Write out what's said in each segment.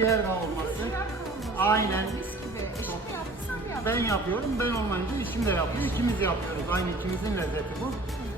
ciğer kavurması. Aynen. Ben yapıyorum, ben olmayınca işim de yapıyor. İkimiz yapıyoruz. Aynı ikimizin lezzeti bu.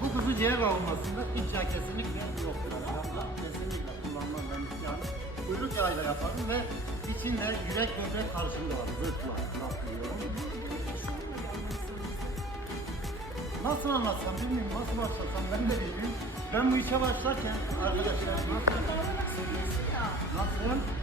Bu kuzu ciğer kavurmasında hiç yağ kesinlikle yok. Yapma, Kesinlikle kullanmam ben yani. Kuyruk yağıyla yaparım ve içinde yürek böbrek karışımı da var. Zırhla yapıyorum. Nasıl anlatsam bilmiyorum, nasıl başlasam ben de bilmiyorum. Ben bu işe başlarken arkadaşlar nasıl? Nasıl?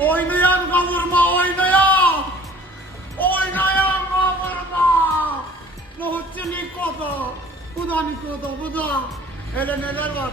Oynayan kavurma oynayan! Oynayan kavurma! Nohutçu Niko'da! Bu da Niko'da, bu da! Hele neler var?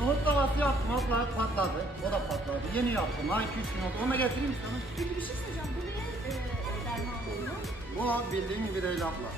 Nohut tavası yaptım, abla patladı. O da patladı. Yeni yaptım, ha 2-3 gün oldu. Onu getireyim sana. Peki bir şey söyleyeceğim. Bu niye e, derman oluyor? Bu bildiğin gibi değil abla.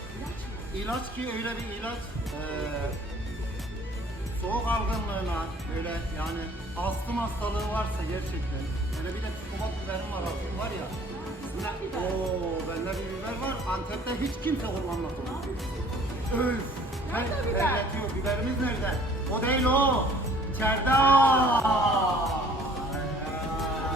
İlaç ki öyle bir ilaç, eee soğuk algınlığına, böyle yani astım hastalığı varsa gerçekten, böyle bir de psikopat biberim var, atayım var ya. Ne? Oo, bende bir biber var, Antep'te hiç kimse kullanmaz onu. Öf! Nerede biber? Terletiyor, biberimiz nerede? O değil o! İçeride!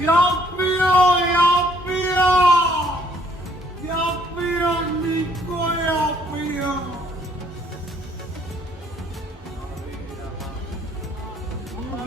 Ya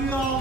할렐루야